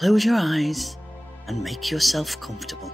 close your eyes and make yourself comfortable.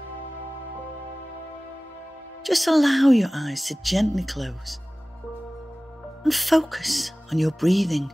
Just allow your eyes to gently close and focus on your breathing.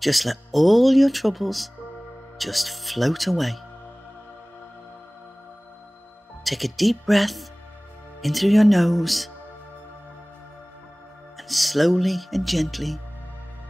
Just let all your troubles just float away. Take a deep breath in through your nose and slowly and gently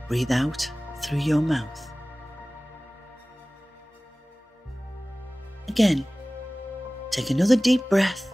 breathe out through your mouth. Again, take another deep breath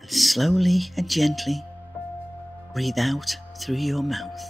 and slowly and gently breathe out through your mouth.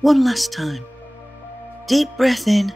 One last time. Deep breath in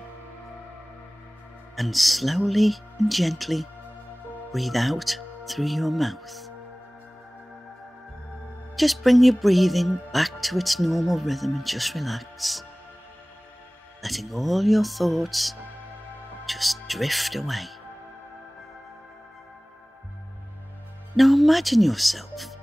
and slowly and gently breathe out through your mouth. Just bring your breathing back to its normal rhythm and just relax, letting all your thoughts just drift away. Now imagine yourself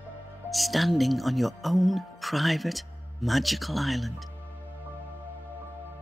standing on your own private magical island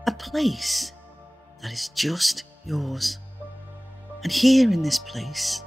a place that is just yours. And here in this place,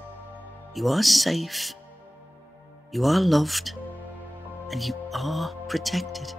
you are safe, you are loved, and you are protected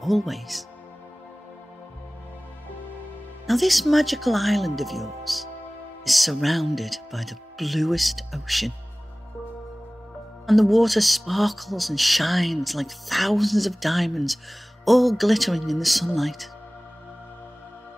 always. Now, this magical island of yours is surrounded by the bluest ocean. And the water sparkles and shines like thousands of diamonds, all glittering in the sunlight.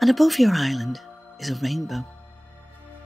And above your island is a rainbow.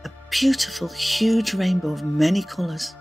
A beautiful, huge rainbow of many colours.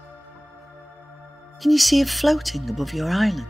Can you see it floating above your island?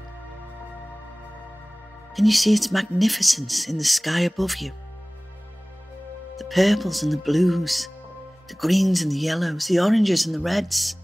Can you see its magnificence in the sky above you? The purples and the blues, the greens and the yellows, the oranges and the reds.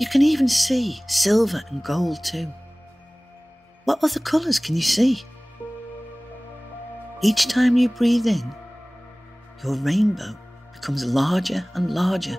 You can even see silver and gold too. What other colours can you see? Each time you breathe in, your rainbow becomes larger and larger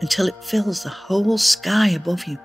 until it fills the whole sky above you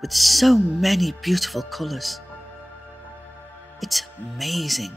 with so many beautiful colours. It's amazing.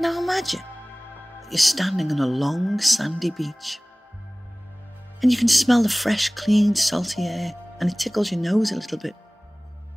Now imagine you're standing on a long sandy beach and you can smell the fresh, clean, salty air and it tickles your nose a little bit,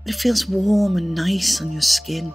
but it feels warm and nice on your skin.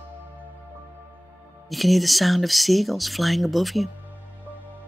You can hear the sound of seagulls flying above you,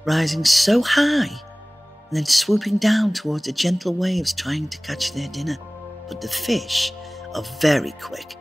rising so high and then swooping down towards the gentle waves trying to catch their dinner. But the fish are very quick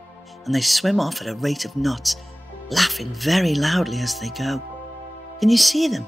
and they swim off at a rate of knots, laughing very loudly as they go. Can you see them?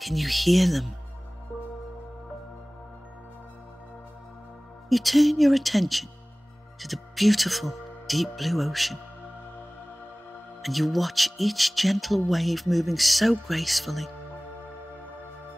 Can you hear them? You turn your attention to the beautiful deep blue ocean and you watch each gentle wave moving so gracefully.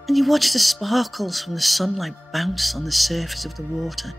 And you watch the sparkles from the sunlight bounce on the surface of the water.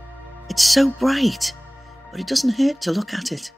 It's so bright, but it doesn't hurt to look at it.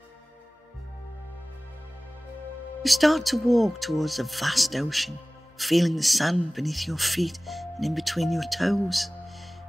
You start to walk towards a vast ocean, feeling the sand beneath your feet and in between your toes,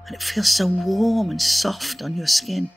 and it feels so warm and soft on your skin.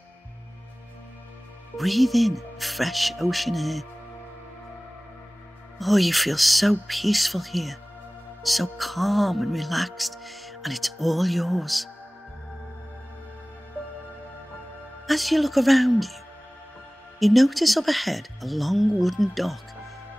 Breathe in fresh ocean air Oh, you feel so peaceful here, so calm and relaxed, and it's all yours. As you look around you, you notice up ahead a long wooden dock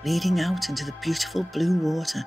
leading out into the beautiful blue water.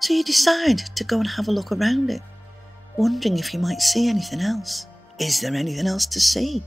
So you decide to go and have a look around it, wondering if you might see anything else. Is there anything else to see?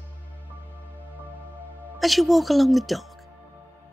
As you walk along the dock,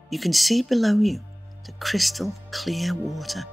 you can see below you the crystal clear water,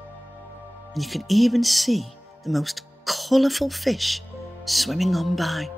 and you can even see the most colourful fish swimming on by.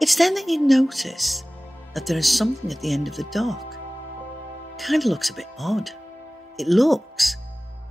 It's then that you notice that there is something at the end of the dock. Kind of looks a bit odd. It looks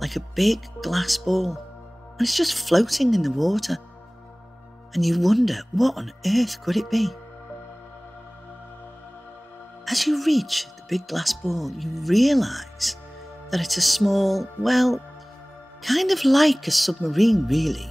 like a big glass ball, and it's just floating in the water. And you wonder what on earth could it be? As you reach the big glass ball, you realise that it's a small, well, kind of like a submarine, really.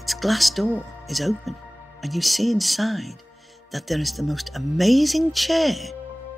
Its glass door is open, and you see inside that there is the most amazing chair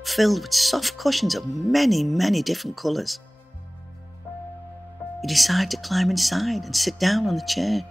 filled with soft cushions of many, many different colours. You decide to climb inside and sit down on the chair,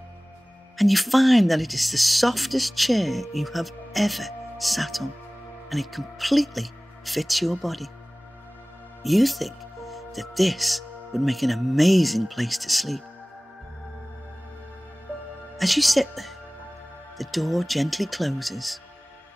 and you find that it is the softest chair you have ever sat on, and it completely fits your body. You think that this would make an amazing place to sleep. As you sit there, the door gently closes,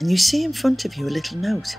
and you see in front of you a little note,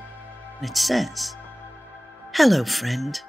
and it says, Hello, friend.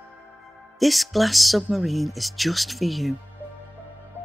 This glass submarine is just for you.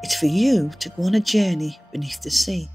It's for you to go on a journey beneath the sea,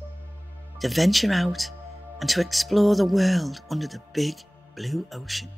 to venture out and to explore the world under the big blue ocean.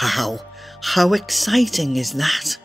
Wow, how exciting is that?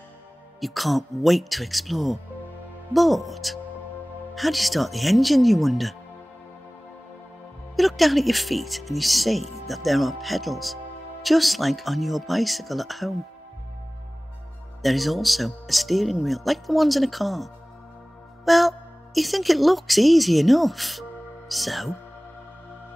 You can't wait to explore. But how do you start the engine, you wonder? You look down at your feet and you see that there are pedals, just like on your bicycle at home. There is also a steering wheel, like the ones in a car. Well, you think it looks easy enough. So,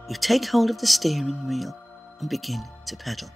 you take hold of the steering wheel and begin to pedal.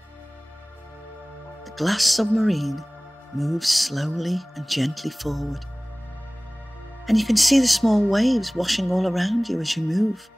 The glass submarine moves slowly and gently forward. And you can see the small waves washing all around you as you move.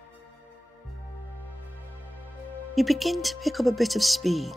You begin to pick up a bit of speed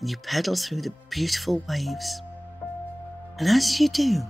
and you pedal through the beautiful waves. And as you do,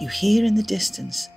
you hear in the distance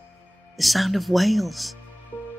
the sound of whales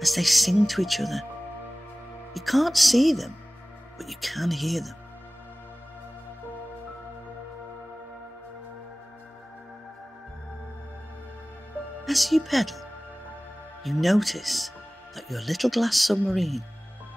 as they sing to each other. You can't see them, but you can hear them. As you pedal, you notice that your little glass submarine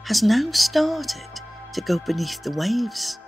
has now started to go beneath the waves.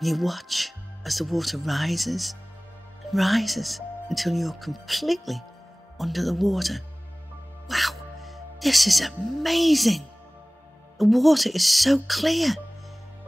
You watch as the water rises and rises until you're completely under the water. Wow, this is amazing! The water is so clear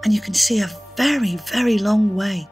and you can see a very, very long way.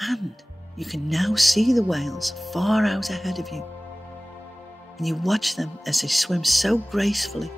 And you can now see the whales far out ahead of you. And you watch them as they swim so gracefully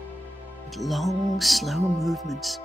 long, slow movements.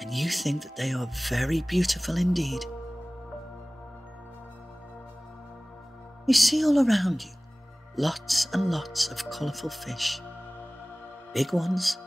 And you think that they are very beautiful indeed. You see all around you lots and lots of colourful fish. Big ones,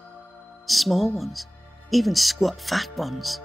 small ones, even squat fat ones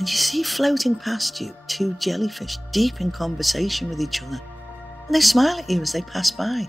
and you see floating past you two jellyfish deep in conversation with each other, and they smile at you as they pass by.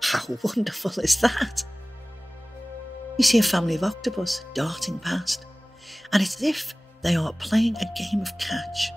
How wonderful is that? You see a family of octopus darting past, and it's as if they are playing a game of catch,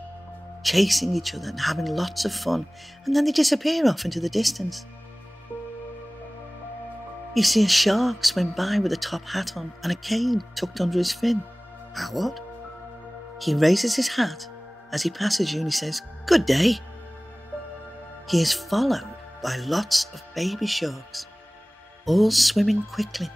chasing each other and having lots of fun, and then they disappear off into the distance. You see a shark swim by with a top hat on and a cane tucked under his fin. How odd. He raises his hat as he passes you and he says, Good day. He is followed by lots of baby sharks, all swimming quickly,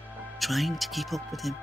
trying to keep up with him.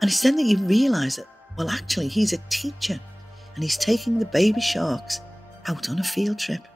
And it's then that you realise that, well, actually, he's a teacher and he's taking the baby sharks out on a field trip.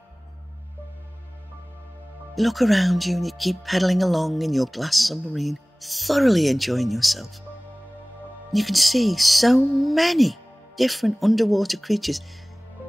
You look around you and you keep pedalling along in your glass submarine, thoroughly enjoying yourself. And you can see so many different underwater creatures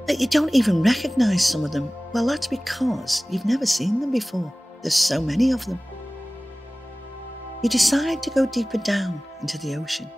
that you don't even recognize some of them. Well, that's because you've never seen them before. There's so many of them. You decide to go deeper down into the ocean.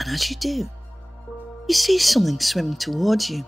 And as you do, you see something swimming towards you.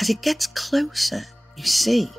As it gets closer, you see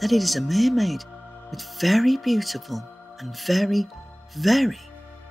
that it is a mermaid with very beautiful and very, very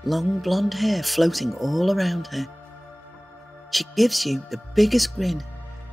long blonde hair floating all around her. She gives you the biggest grin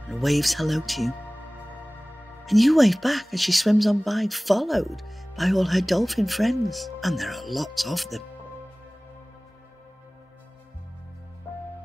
and waves hello to you. And you wave back as she swims on by, followed by all her dolphin friends, and there are lots of them.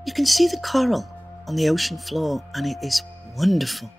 You can see the coral on the ocean floor, and it is wonderful.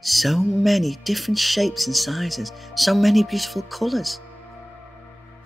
So many different shapes and sizes, so many beautiful colours.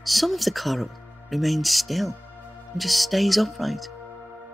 Some of the coral remains still and just stays upright,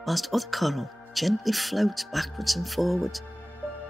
whilst other coral gently floats backwards and forwards,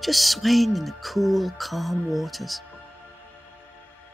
just swaying in the cool, calm waters.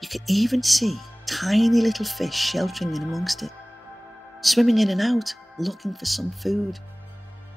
You can even see tiny little fish sheltering in amongst it, swimming in and out, looking for some food.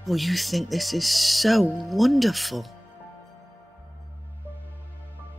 Oh, you think this is so wonderful.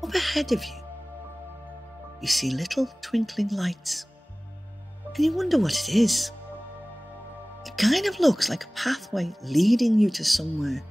Up ahead of you, you see little twinkling lights, and you wonder what it is. It kind of looks like a pathway leading you to somewhere,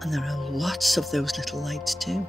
and there are lots of those little lights too.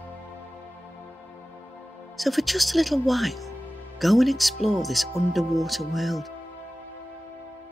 So, for just a little while, go and explore this underwater world.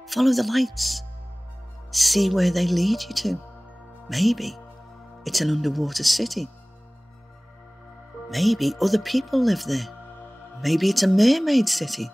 Follow the lights, see where they lead you to. Maybe it's an underwater city. Maybe other people live there. Maybe it's a mermaid city.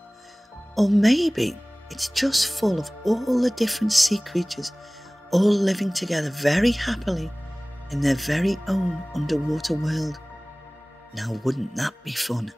Or maybe it's just full of all the different sea creatures, all living together very happily in their very own underwater world. Now, wouldn't that be fun?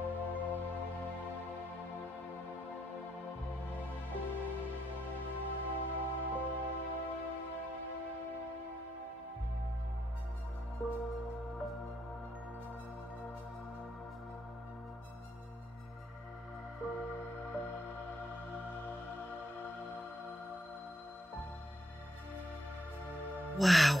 Wow.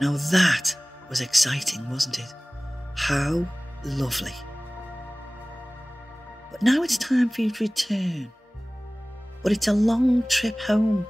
Now that was exciting, wasn't it? How lovely. But now it's time for you to return. But it's a long trip home.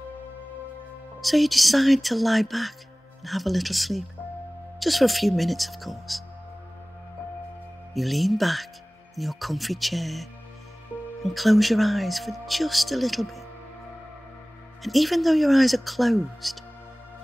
So you decide to lie back and have a little sleep. Just for a few minutes, of course. You lean back in your comfy chair and close your eyes for just a little bit. And even though your eyes are closed,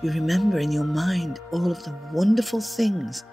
you remember in your mind all of the wonderful things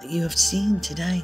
that you have seen today.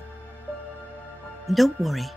And don't worry,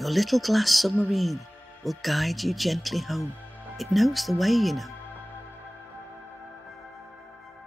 your little glass submarine will guide you gently home. It knows the way, you know.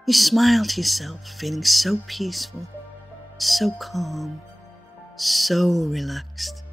You smile to yourself, feeling so peaceful, so calm, so relaxed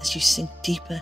as you sink deeper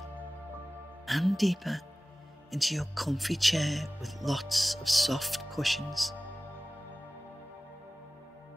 and deeper into your comfy chair with lots of soft cushions.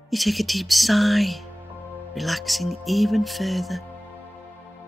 You take a deep sigh, relaxing even further,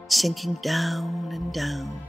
sinking down and down,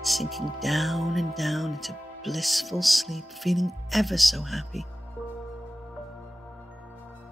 sinking down and down into blissful sleep, feeling ever so happy.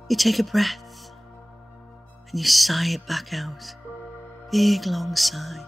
You take a breath and you sigh it back out, big long sigh,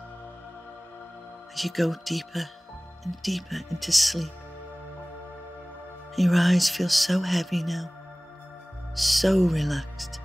as you go deeper and deeper into sleep. And your eyes feel so heavy now, so relaxed,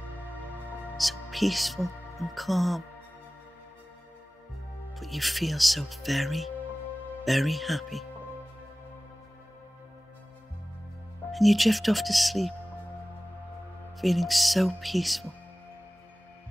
so peaceful and calm. But you feel so very, very happy. And you drift off to sleep feeling so peaceful,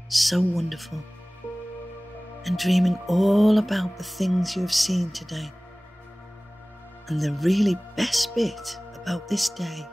so wonderful, and dreaming all about the things you have seen today. And the really best bit about this day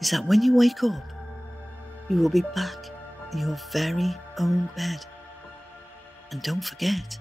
is that when you wake up, you will be back in your very own bed. And don't forget,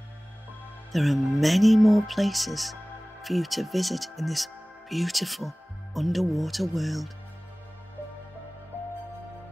there are many more places for you to visit in this beautiful underwater world.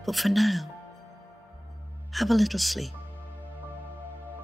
But for now, have a little sleep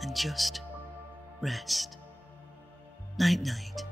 and just rest. Night night.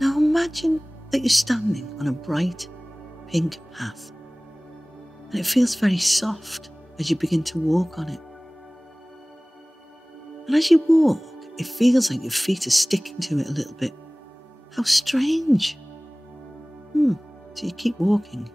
Now imagine that you're standing on a bright pink path and it feels very soft as you begin to walk on it. And as you walk, it feels like your feet are sticking to it a little bit. How strange! Hmm, so you keep walking.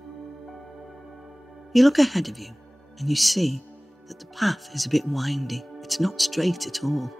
You look ahead of you and you see that the path is a bit windy. It's not straight at all.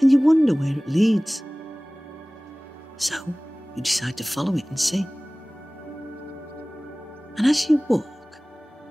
And you wonder where it leads. So you decide to follow it and see. And as you walk,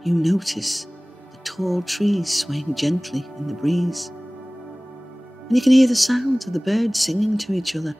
you notice the tall trees swaying gently in the breeze. And you can hear the sounds of the birds singing to each other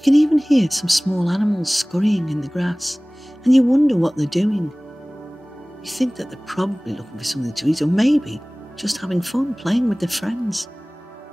you can even hear some small animals scurrying in the grass, and you wonder what they're doing. You think that they're probably looking for something to eat, or maybe just having fun playing with their friends.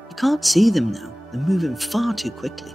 You can't see them now, they're moving far too quickly.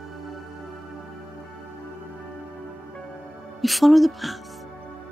You follow the path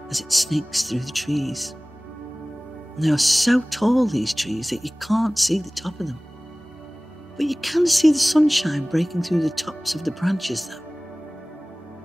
as it snakes through the trees. And they are so tall, these trees, that you can't see the top of them but you can see the sunshine breaking through the tops of the branches, though.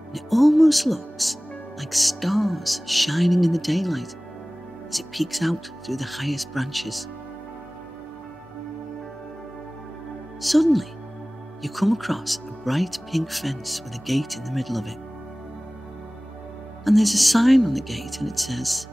And it almost looks like stars shining in the daylight as it peeks out through the highest branches. Suddenly, you come across a bright pink fence with a gate in the middle of it. And there's a sign on the gate and it says,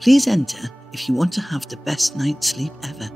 Please enter if you want to have the best night's sleep ever.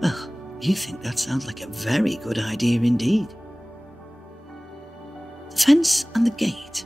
Well, you think that sounds like a very good idea indeed. The fence and the gate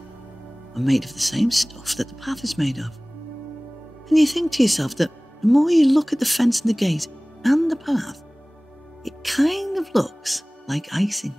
are made of the same stuff that the path is made of. And you think to yourself that the more you look at the fence and the gate and the path, it kind of looks like icing.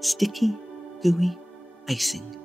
Sticky, gooey icing.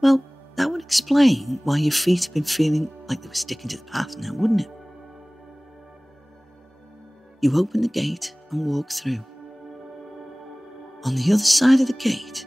Well, that would explain why your feet have been feeling like they were sticking to the path now, wouldn't it? You open the gate and walk through. On the other side of the gate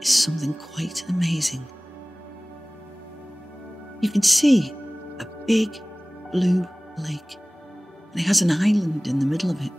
is something quite amazing. You can see a big blue lake, and it has an island in the middle of it.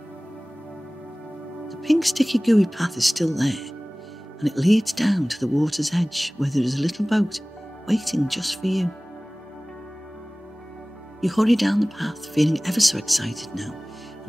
The pink sticky gooey path is still there, and it leads down to the water's edge where there is a little boat waiting just for you. You hurry down the path, feeling ever so excited now,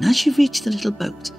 and as you reach the little boat,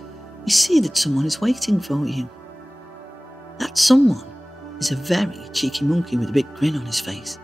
you see that someone is waiting for you. That someone is a very cheeky monkey with a big grin on his face,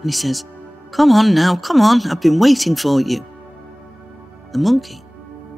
and he says, Come on now, come on, I've been waiting for you. The monkey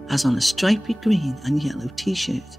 has on a stripy green and yellow t shirt,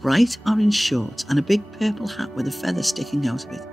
bright orange shorts, and a big purple hat with a feather sticking out of it.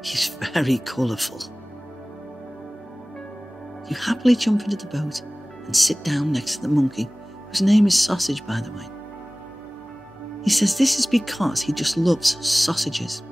He's very colourful. You happily jump into the boat and sit down next to the monkey, whose name is Sausage, by the way. He says this is because he just loves sausages.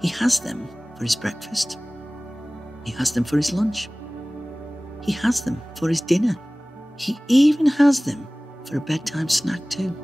He has them for his breakfast, he has them for his lunch, he has them for his dinner, he even has them for a bedtime snack, too.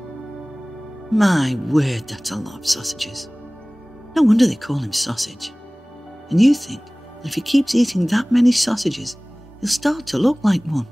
My word, that's a lot of sausages. No wonder they call him Sausage. And you think that if he keeps eating that many sausages, he'll start to look like one.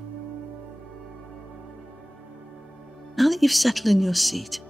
Now that you've settled in your seat,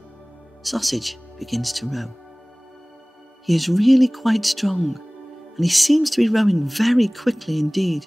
Sausage begins to row. He is really quite strong, and he seems to be rowing very quickly indeed,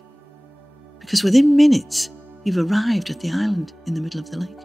because within minutes you've arrived at the island in the middle of the lake.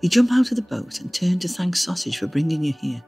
You jump out of the boat and turn to thank Sausage for bringing you here.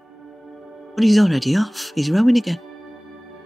But he's already off, he's rowing again.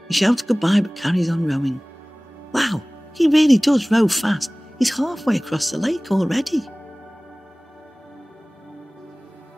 He shouts goodbye but carries on rowing. Wow, he really does row fast. He's halfway across the lake already.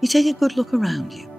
You take a good look around you,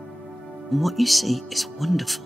and what you see is wonderful.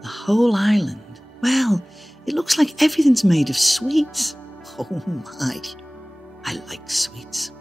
The whole island, well, it looks like everything's made of sweets. Oh my, I like sweets.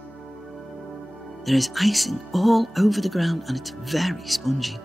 There is icing all over the ground and it's very spongy.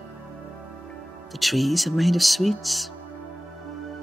The trees are made of sweets.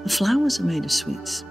The flowers are made of sweets.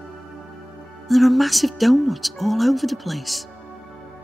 And there are massive donuts all over the place.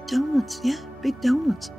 Donuts, yeah, big donuts.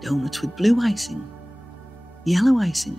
Donuts with blue icing, yellow icing,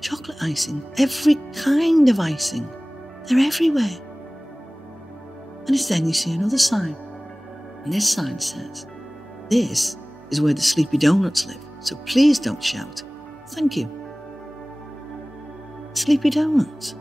chocolate icing, every kind of icing. They're everywhere. And it's then you see another sign. And this sign says, This is where the Sleepy Donuts live, so please don't shout. Thank you. Sleepy Donuts.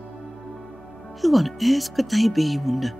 Who on earth could they be, you wonder?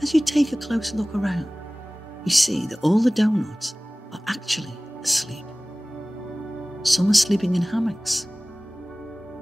As you take a closer look around, you see that all the donuts are actually asleep. Some are sleeping in hammocks,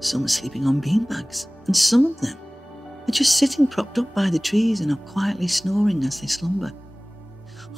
some are sleeping on beanbags, and some of them are just sitting propped up by the trees and are quietly snoring as they slumber.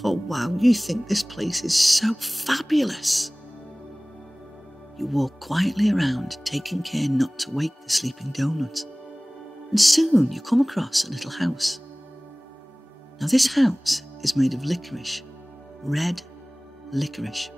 Oh wow, you think this place is so fabulous! You walk quietly around, taking care not to wake the sleeping donuts and soon you come across a little house. Now, this house is made of licorice, red licorice.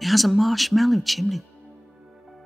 It has a marshmallow chimney.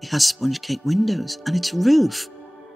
It has sponge cake windows, and its roof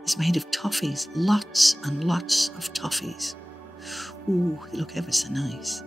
is made of toffees, lots and lots of toffees. Ooh, they look ever so nice.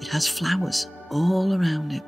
It has flowers all around it,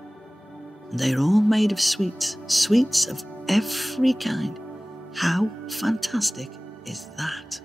and they're all made of sweets, sweets of every kind how fantastic is that?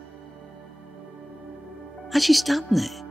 As you stand there,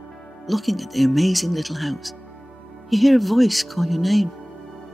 looking at the amazing little house, you hear a voice call your name,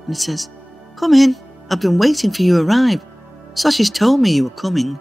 and it says, Come in, I've been waiting for you to arrive. Sausage told me you were coming.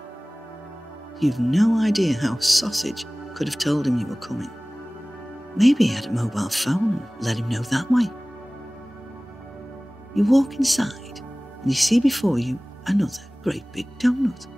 You've no idea how Sausage could have told him you were coming. Maybe he had a mobile phone and let him know that way. You walk inside and you see before you another great big donut.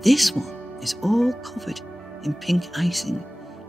This one is all covered in pink icing,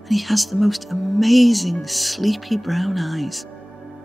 and he has the most amazing sleepy brown eyes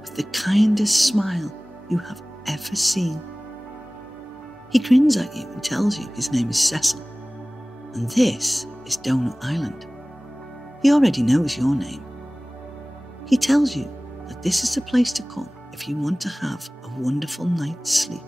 with the kindest smile you have ever seen. He grins at you and tells you his name is Cecil, and this is Donut Island. He already knows your name. He tells you that this is the place to come if you want to have a wonderful night's sleep.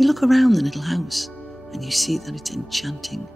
You look around the little house and you see that it's enchanting.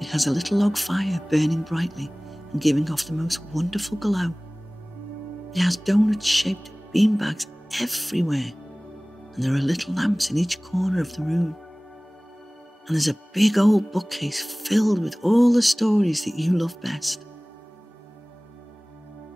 It has a little log fire burning brightly and giving off the most wonderful glow. It has donut shaped beanbags everywhere, and there are little lamps in each corner of the room. And there's a big old bookcase filled with all the stories that you love best.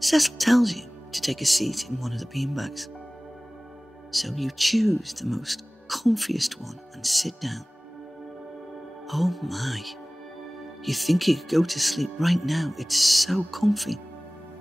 Cecil tells you to take a seat in one of the beanbags. So you choose the most comfiest one and sit down. Oh my, you think you could go to sleep right now. It's so comfy.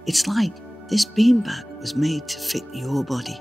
It's like this beanbag was made to fit your body.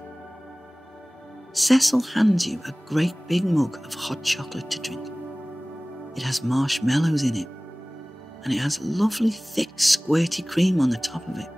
Cecil hands you a great big mug of hot chocolate to drink. It has marshmallows in it, and it has lovely thick squirty cream on the top of it.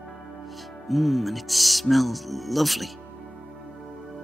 Mmm, and it smells lovely.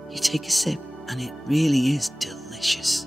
You take a sip and it really is delicious.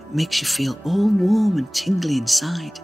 It makes you feel all warm and tingly inside.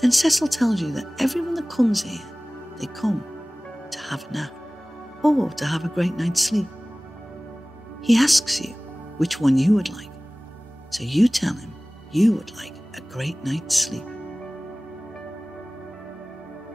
Then Cecil tells you that everyone that comes here, they come to have a nap or to have a great night's sleep. He asks you which one you would like, so you tell him you would like a great night's sleep.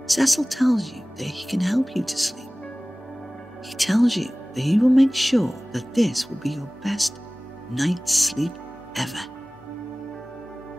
Cecil tells you that he can help you to sleep. He tells you that he will make sure that this will be your best night's sleep ever.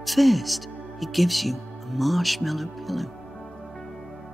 First, he gives you a marshmallow pillow.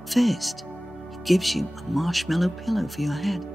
First, he gives you a marshmallow pillow for your head,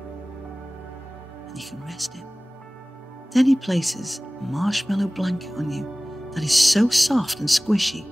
and you can rest it. Then he places a marshmallow blanket on you that is so soft and squishy,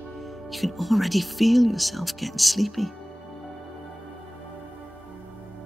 you can already feel yourself getting sleepy.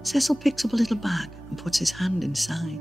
Cecil picks up a little bag and puts his hand inside.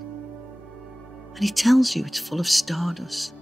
And he tells you it's full of stardust,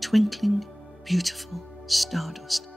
twinkling, beautiful stardust.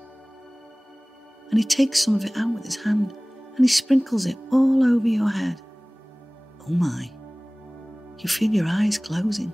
And he takes some of it out with his hand and he sprinkles it all over your head. Oh my, you feel your eyes closing.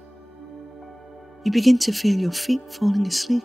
You begin to feel your feet falling asleep.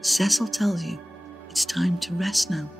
Cecil tells you it's time to rest now.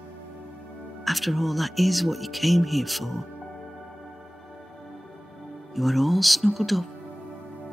After all, that is what you came here for. You are all snuggled up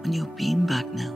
on your beanbag now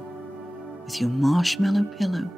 with your marshmallow pillow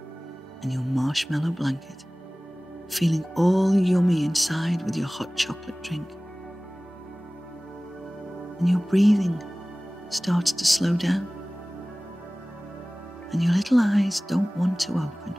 and your marshmallow blanket, feeling all yummy inside with your hot chocolate drink. And your breathing starts to slow down, and your little eyes don't want to open.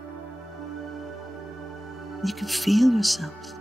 You can feel yourself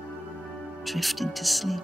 drifting to sleep.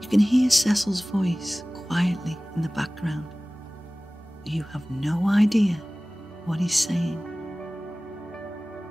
You can hear Cecil's voice quietly in the background. You have no idea what he's saying.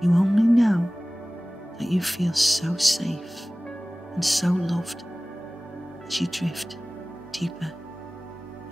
You only know that you feel so safe and so loved as you drift deeper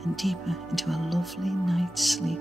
and deeper into a lovely night's sleep.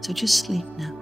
So just sleep now.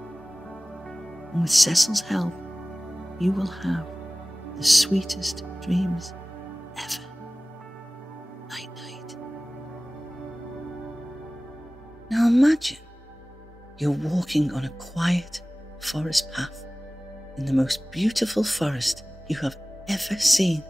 And with Cecil's help, you will have the sweetest dreams ever. Night, night. Now imagine you're walking on a quiet forest path in the most beautiful forest you have ever seen.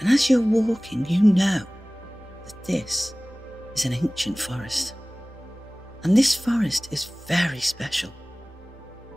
And as you're walking, you know that this is an ancient forest. And this forest is very special,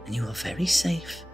and you are very safe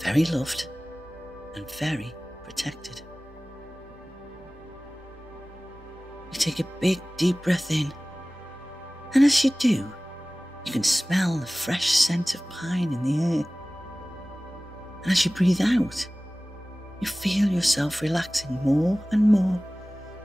very loved, and very protected. You take a big deep breath in, and as you do, you can smell the fresh scent of pine in the air. And as you breathe out, you feel yourself relaxing more and more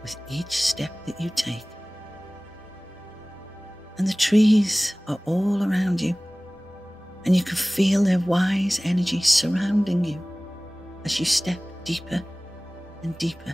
with each step that you take. And the trees are all around you and you can feel their wise energy surrounding you as you step deeper and deeper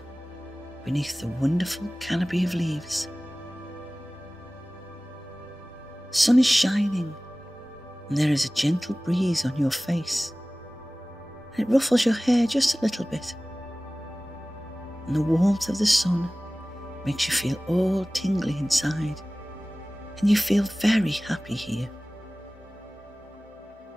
beneath the wonderful canopy of leaves. The sun is shining, and there is a gentle breeze on your face, and it ruffles your hair just a little bit. And the warmth of the sun makes you feel all tingly inside, and you feel very happy here.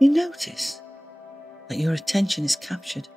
You notice that your attention is captured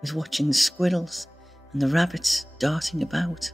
with watching the squirrels and the rabbits darting about.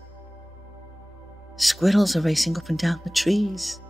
The squirrels are racing up and down the trees.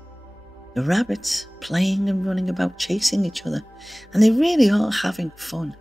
The rabbits playing and running about chasing each other, and they really are having fun.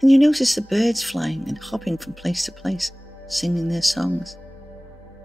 And you notice the birds flying and hopping from place to place, singing their songs,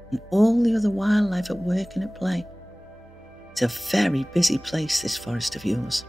and all the other wildlife at work and at play. It's a very busy place, this forest of yours.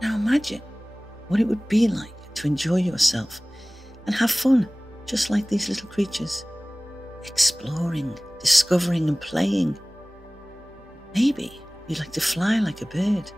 Now imagine what it would be like to enjoy yourself and have fun, just like these little creatures, exploring, discovering, and playing. Maybe you'd like to fly like a bird,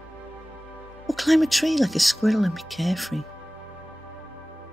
or climb a tree like a squirrel and be carefree.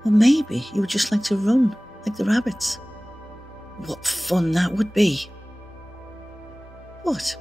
Or maybe you would just like to run like the rabbits. What fun that would be! But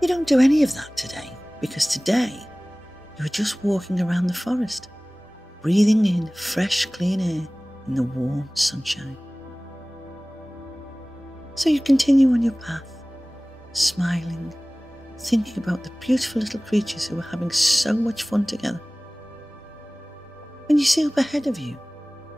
you don't do any of that today because today you are just walking around the forest, breathing in fresh, clean air in the warm sunshine. So you continue on your path, smiling, thinking about the beautiful little creatures who are having so much fun together. When you see up ahead of you,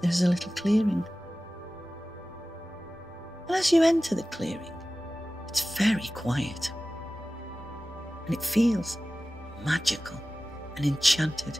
there is a little clearing. And as you enter the clearing, it's very quiet. And it feels magical and enchanted.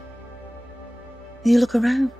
And you look around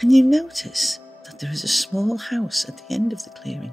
and you notice that there is a small house at the end of the clearing.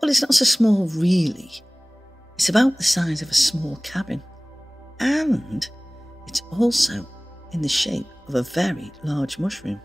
Well, it's not so small, really. It's about the size of a small cabin. And it's also in the shape of a very large mushroom.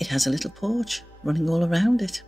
It has a little porch running all around it.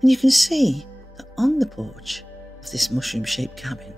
And you can see that on the porch of this mushroom shaped cabin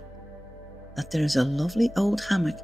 that there is a lovely old hammock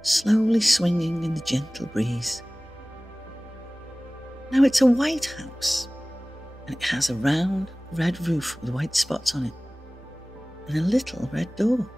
slowly swinging in the gentle breeze. Now it's a white house and it has a round red roof with white spots on it and a little red door.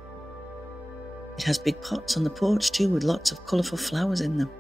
It has big pots on the porch too with lots of colourful flowers in them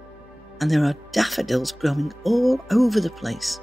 and there are daffodils growing all over the place.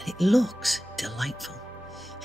And it looks delightful.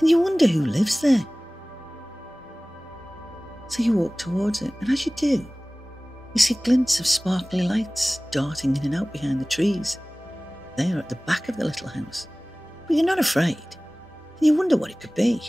And you wonder who lives there. So you walk towards it, and as you do, you see glints of sparkly lights darting in and out behind the trees. They are at the back of the little house. But you're not afraid, and you wonder what it could be.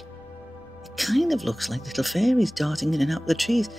It kind of looks like little fairies darting in and out of the trees.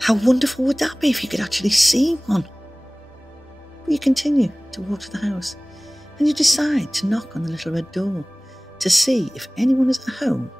How wonderful would that be if you could actually see one? But you continue to walk to the house and you decide to knock on the little red door to see if anyone is at home.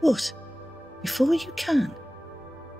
But before you can,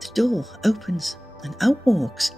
the door opens and out walks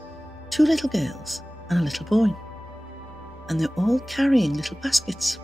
two little girls and a little boy. And they're all carrying little baskets.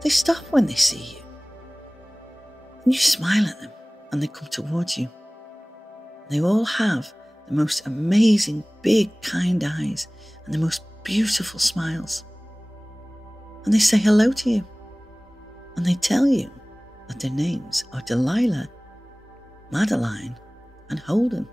They stop when they see you. And you smile at them and they come towards you. They all have the most amazing, big, kind eyes and the most beautiful smiles. And they say hello to you. And they tell you that their names are Delilah, Madeline, and Holden.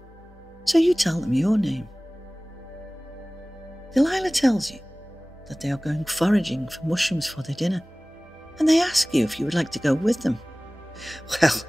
So you tell them your name. Delilah tells you that they are going foraging for mushrooms for their dinner, and they ask you if you would like to go with them. Well,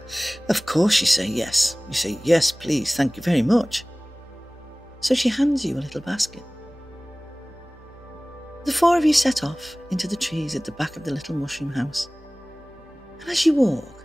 of course you say yes. You say, yes, please, thank you very much. So she hands you a little basket. The four of you set off into the trees at the back of the little mushroom house. And as you walk,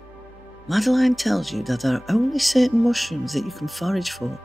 Madeline tells you that there are only certain mushrooms that you can forage for,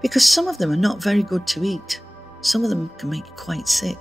because some of them are not very good to eat. Some of them can make you quite sick.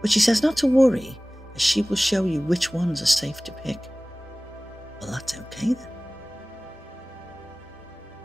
But she says not to worry, as she will show you which ones are safe to pick. Well, that's okay then.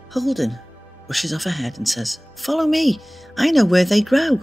Holden rushes off ahead and says, Follow me, I know where they grow.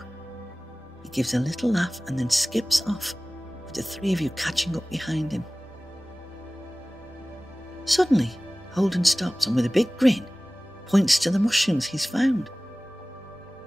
He gives a little laugh and then skips off, with the three of you catching up behind him. Suddenly, Holden stops and with a big grin points to the mushrooms he's found.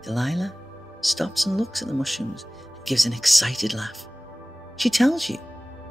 Delilah stops and looks at the mushrooms and gives an excited laugh. She tells you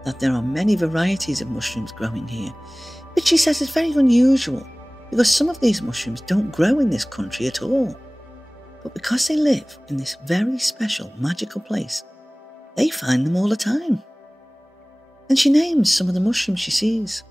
that there are many varieties of mushrooms growing here, but she says it's very unusual because some of these mushrooms don't grow in this country at all. But because they live in this very special magical place, they find them all the time. And she names some of the mushrooms she sees.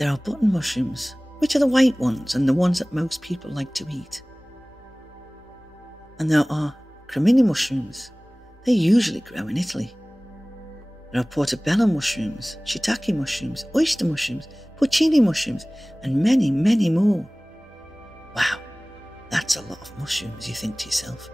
There are button mushrooms, which are the white ones and the ones that most people like to eat. And there are cremini mushrooms. They usually grow in Italy. There are portobello mushrooms, shiitake mushrooms, oyster mushrooms, porcini mushrooms, and many, many more. Wow, that's a lot of mushrooms, you think to yourself.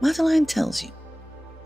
Madeline tells you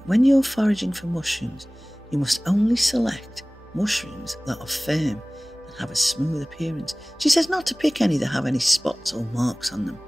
when you're foraging for mushrooms, you must only select mushrooms that are firm and have a smooth appearance. She says not to pick any that have any spots or marks on them.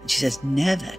And she says never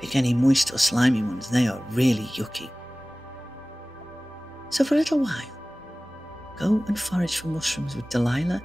pick any moist or slimy ones, they are really yucky. So for a little while, go and forage for mushrooms with Delilah,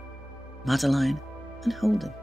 Madeline, and Holden.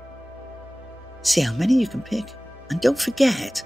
See how many you can pick, and don't forget,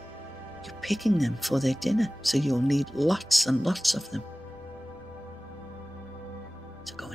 you're picking them for their dinner, so you'll need lots and lots of them.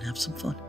Have some fun.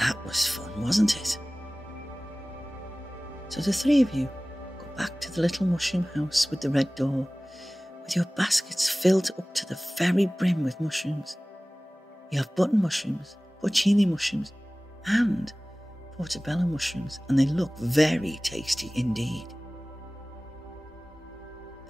That was fun, wasn't it? So the three of you go back to the little mushroom house with the red door, with your baskets filled up to the very brim with mushrooms. You have button mushrooms, porcini mushrooms, and portobello mushrooms, and they look very tasty indeed.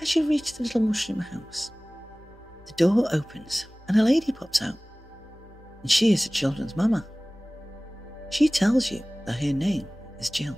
As you reach the little mushroom house, the door opens and a lady pops out, and she is the children's mama. She tells you that her name is Jill.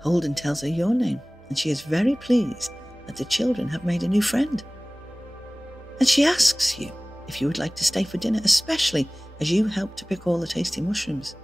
Holden tells her your name, and she is very pleased that the children have made a new friend. And she asks you if you would like to stay for dinner, especially as you help to pick all the tasty mushrooms.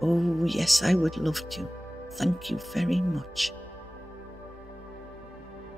Oh, yes, I would love to. Thank you very much.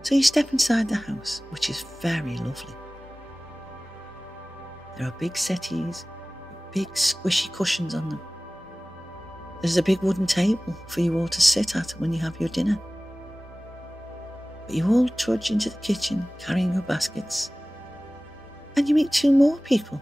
So you step inside the house, which is very lovely. There are big settees, big squishy cushions on them. There's a big wooden table for you all to sit at when you have your dinner. But you all trudge into the kitchen carrying your baskets. And you meet two more people.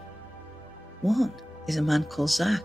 One is a man called Zach,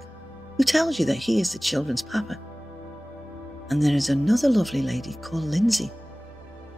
who tells you that he is the children's papa. And there is another lovely lady called Lindsay,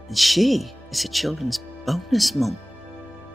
and she is the children's bonus mum.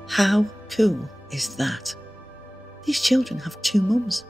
How cool is that? These children have two mums.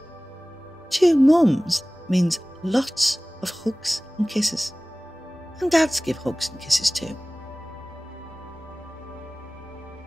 Two mums means lots of hugs and kisses. And dads give hugs and kisses too.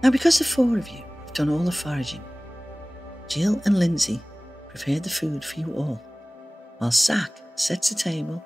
Now, because the four of you have done all the foraging, Jill and Lindsay prepared the food for you all, while Zach sets the table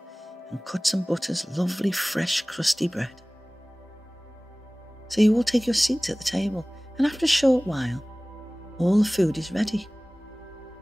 and cuts and butters lovely, fresh, crusty bread. So you all take your seats at the table, and after a short while, all the food is ready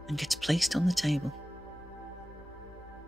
and gets placed on the table.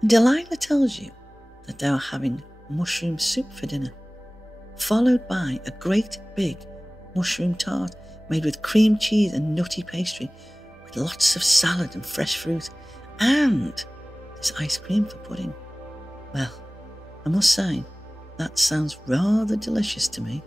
And Delilah tells you that they are having mushroom soup for dinner, followed by a great big mushroom tart made with cream cheese and nutty pastry, with lots of salad and fresh fruit, and there's ice cream for pudding. Well, I must say, that sounds rather delicious to me.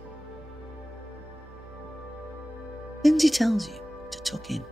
Lindsay tells you to tuck in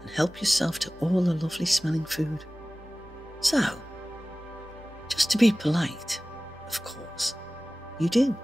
and help yourself to all the lovely smelling food. So, just to be polite, of course, you do.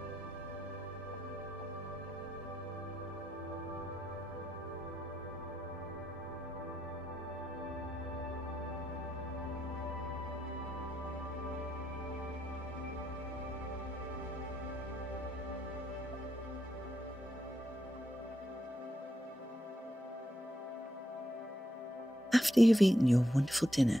After you've eaten your wonderful dinner,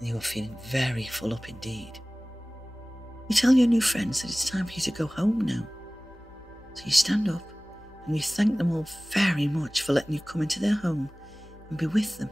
and you are feeling very full up indeed, you tell your new friends that it's time for you to go home now. So you stand up and you thank them all very much for letting you come into their home and be with them.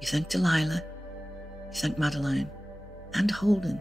You thank Delilah, you thank Madeline and Holden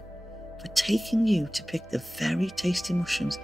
for taking you to pick the very tasty mushrooms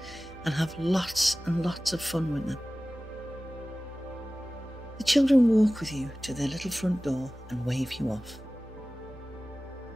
and have lots and lots of fun with them. The children walk with you to their little front door and wave you off.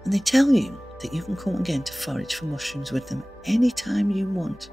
And they tell you that you can come again to forage for mushrooms with them any time you want.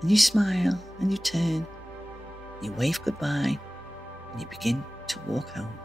And you smile and you turn, you wave goodbye, and you begin to walk home.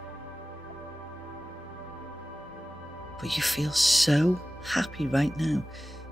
But you feel so happy right now.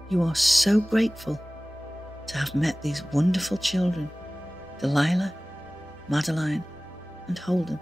You are so grateful to have met these wonderful children Delilah, Madeline, and Holden,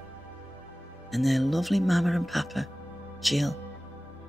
and their lovely Mama and Papa, Jill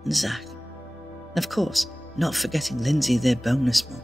and Zach. And of course, not forgetting Lindsay, their bonus mum.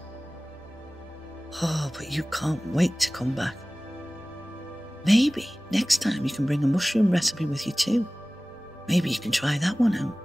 Oh, but you can't wait to come back. Maybe next time you can bring a mushroom recipe with you too. Maybe you can try that one out.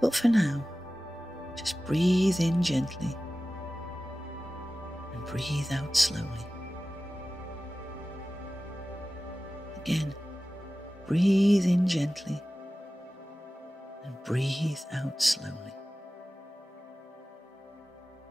But for now, just breathe in gently and breathe out slowly. Again, breathe in gently and breathe out slowly.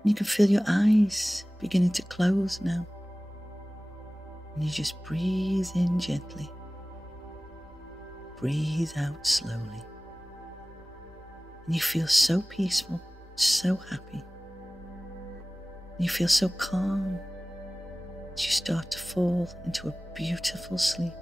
You can feel your eyes beginning to close now. And you just breathe in gently. Breathe out slowly. And you feel so peaceful, so happy. And you feel so calm as you start to fall into a beautiful sleep.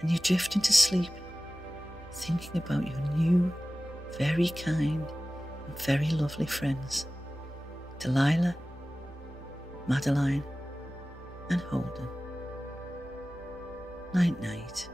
And you drift into sleep thinking about your new, very kind, and very lovely friends, Delilah, Madeline, and Holden. Night night.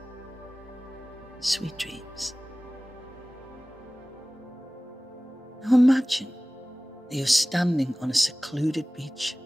Sweet dreams. Now imagine that you're standing on a secluded beach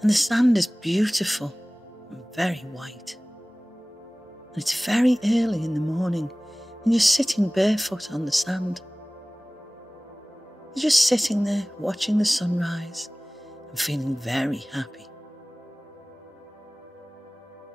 and the sand is beautiful and very white. And it's very early in the morning and you're sitting barefoot on the sand. You're just sitting there watching the sunrise and feeling very happy.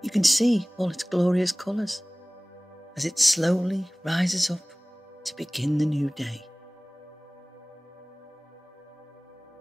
You can see all its glorious colours as it slowly rises up to begin the new day.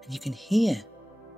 And you can hear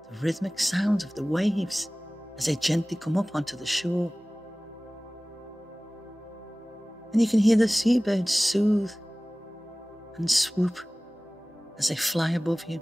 the rhythmic sounds of the waves as they gently come up onto the shore. And you can hear the seabirds soothe and swoop as they fly above you.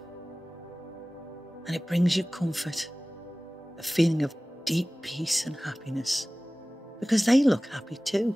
And it brings you comfort, a feeling of deep peace and happiness, because they look happy too.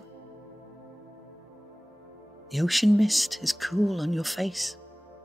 The ocean mist is cool on your face,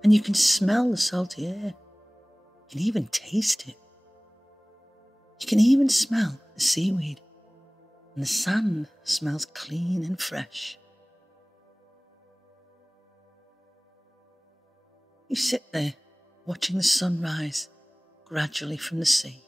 and you can smell the salty air. You can even taste it. You can even smell the seaweed, and the sand smells clean and fresh. You sit there watching the sun rise gradually from the sea,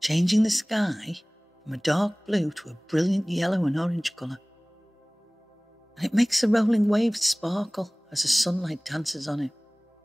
changing the sky from a dark blue to a brilliant yellow and orange colour. And it makes the rolling waves sparkle as the sunlight dances on it.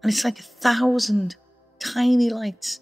And it's like a thousand tiny lights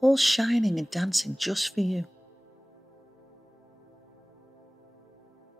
all shining and dancing just for you.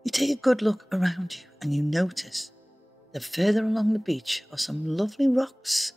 You take a good look around you and you notice that further along the beach are some lovely rocks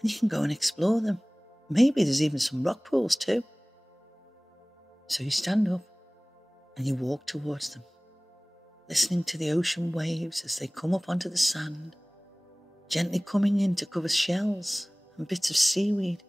and you can go and explore them. Maybe there's even some rock pools too. So you stand up and you walk towards them, listening to the ocean waves as they come up onto the sand, gently coming in to cover shells and bits of seaweed.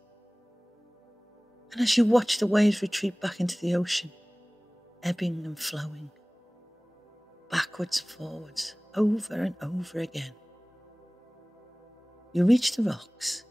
And as you watch the waves retreat back into the ocean, ebbing and flowing, backwards and forwards, over and over again. You reach the rocks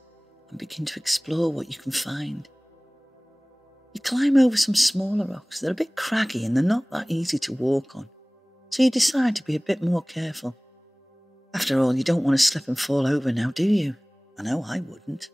and begin to explore what you can find. You climb over some smaller rocks. They're a bit craggy and they're not that easy to walk on, so you decide to be a bit more careful. After all, you don't want to slip and fall over now, do you? I know I wouldn't.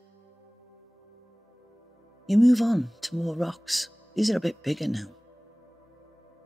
You move on to more rocks. These are a bit bigger now.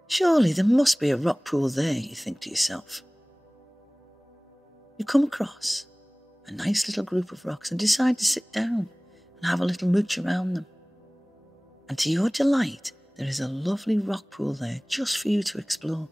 Surely there must be a rock pool there, you think to yourself you come across a nice little group of rocks and decide to sit down and have a little mooch around them. And to your delight, there is a lovely rock pool there just for you to explore.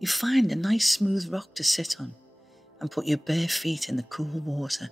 You find a nice smooth rock to sit on and put your bare feet in the cool water.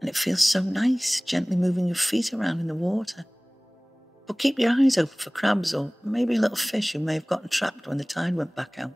And it feels so nice gently moving your feet around in the water. But keep your eyes open for crabs or maybe little fish who may have gotten trapped when the tide went back out.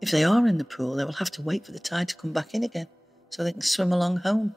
If they are in the pool, they will have to wait for the tide to come back in again so they can swim along home.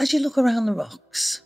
As you look around the rocks,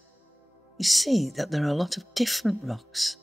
you see that there are a lot of different rocks.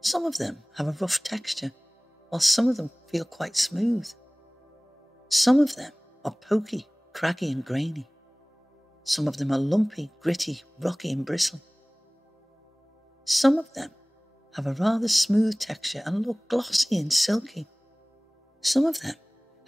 Some of them have a rough texture, while some of them feel quite smooth. Some of them are pokey, craggy, and grainy. Some of them are lumpy, gritty, rocky, and bristly. Some of them have a rather smooth texture and look glossy and silky. Some of them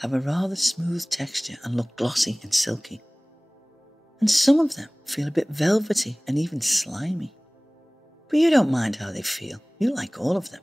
have a rather smooth texture and look glossy and silky. And some of them feel a bit velvety and even slimy. But you don't mind how they feel, you like all of them.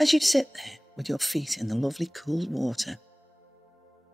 As you sit there with your feet in the lovely cool water,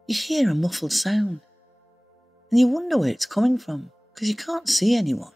you hear a muffled sound and you wonder where it's coming from because you can't see anyone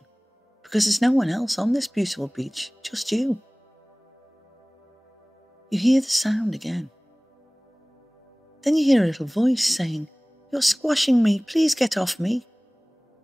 because there's no one else on this beautiful beach, just you. You hear the sound again. Then you hear a little voice saying, You're squashing me, please get off me.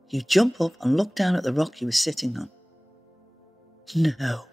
You jump up and look down at the rock you were sitting on. No,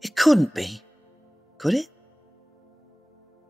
it couldn't be, could it?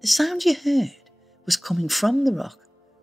The sound you heard was coming from the rock,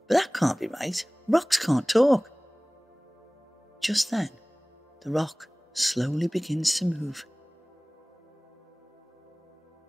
but that can't be right. Rocks can't talk. Just then, the rock slowly begins to move.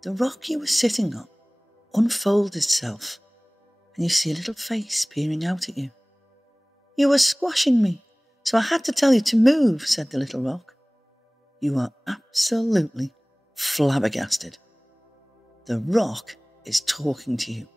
The rock you were sitting on unfolds itself, and you see a little face peering out at you. You were squashing me, so I had to tell you to move, said the little rock. You are absolutely flabbergasted. The rock is talking to you.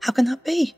How can that be?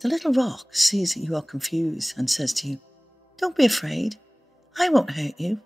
The little rock sees that you are confused and says to you, Don't be afraid. I won't hurt you.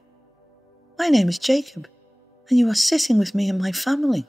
My name is Jacob, and you are sitting with me and my family.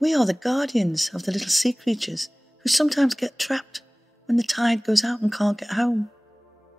We are the guardians of the little sea creatures who sometimes get trapped when the tide goes out and can't get home.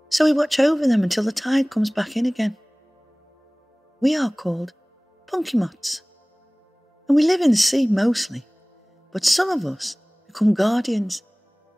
So we watch over them until the tide comes back in again. We are called Punkimots, and we live in the sea mostly, but some of us become guardians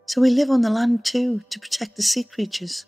so we live on the land too to protect the sea creatures.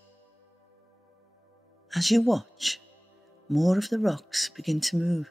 As you watch, more of the rocks begin to move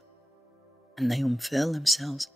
and they unfurl themselves.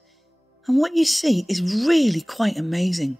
And what you see is really quite amazing.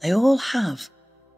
They all have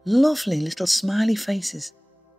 lovely little smiley faces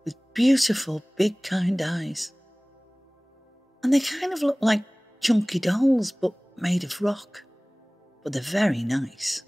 with beautiful big kind eyes. And they kind of look like chunky dolls but made of rock. But they're very nice.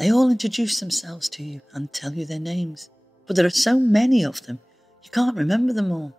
They all introduce themselves to you and tell you their names, but there are so many of them, you can't remember them all.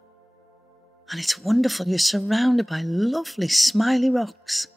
And it's wonderful, you're surrounded by lovely, smiley rocks.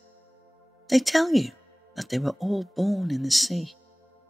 They tell you that they were all born in the sea,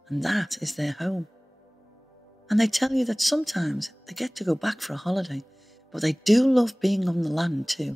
and that is their home. And they tell you that sometimes they get to go back for a holiday, but they do love being on the land too.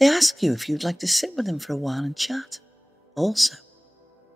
They ask you if you'd like to sit with them for a while and chat. Also,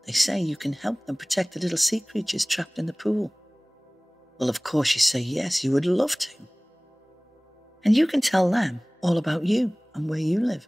they say you can help them protect the little sea creatures trapped in the pool. Well, of course, you say yes, you would love to. And you can tell them all about you and where you live.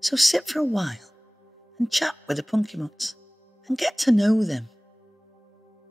So sit for a while and chat with the Punkimots and get to know them.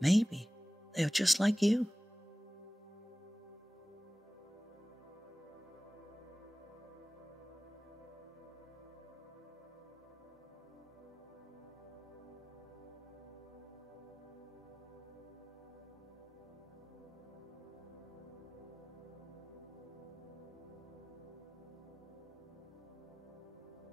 Maybe they are just like you.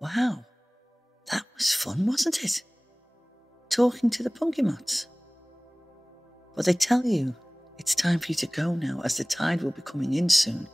Wow, that was fun, wasn't it? Talking to the Punkimots. But they tell you it's time for you to go now, as the tide will be coming in soon,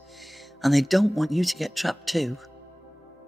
and they don't want you to get trapped too.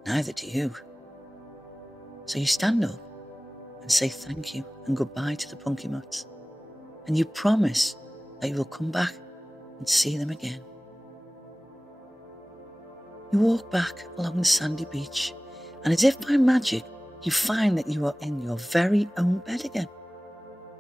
Neither do you. So you stand up and say thank you and goodbye to the Punkimots, and you promise that you will come back and see them again. You walk back along the sandy beach, and as if by magic, you find that you are in your very own bed again,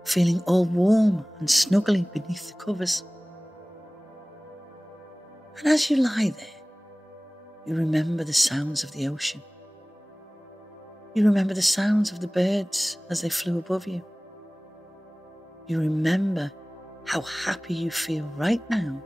feeling all warm and snuggly beneath the covers. And as you lie there, you remember the sounds of the ocean. You remember the sounds of the birds as they flew above you. You remember how happy you feel right now.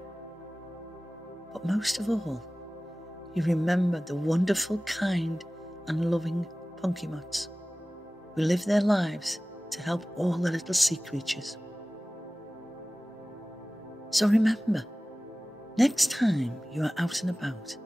But most of all, you remember the wonderful, kind, and loving Punkimots who live their lives to help all the little sea creatures. So remember, next time you are out and about,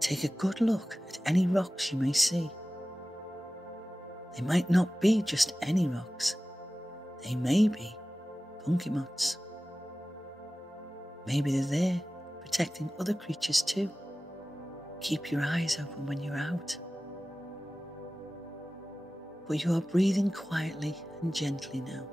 take a good look at any rocks you may see. They might not be just any rocks, they may be Punkimots. Maybe they're there protecting other creatures too. Keep your eyes open when you're out. But you are breathing quietly and gently now.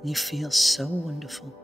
And you feel so wonderful.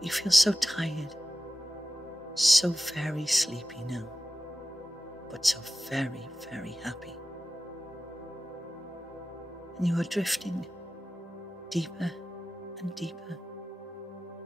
You feel so tired, so very sleepy now, but so very, very happy. And you are drifting deeper and deeper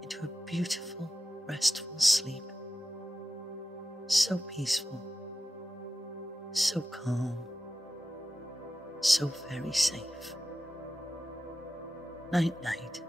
into a beautiful, restful sleep so peaceful, so calm, so very safe. Night, night.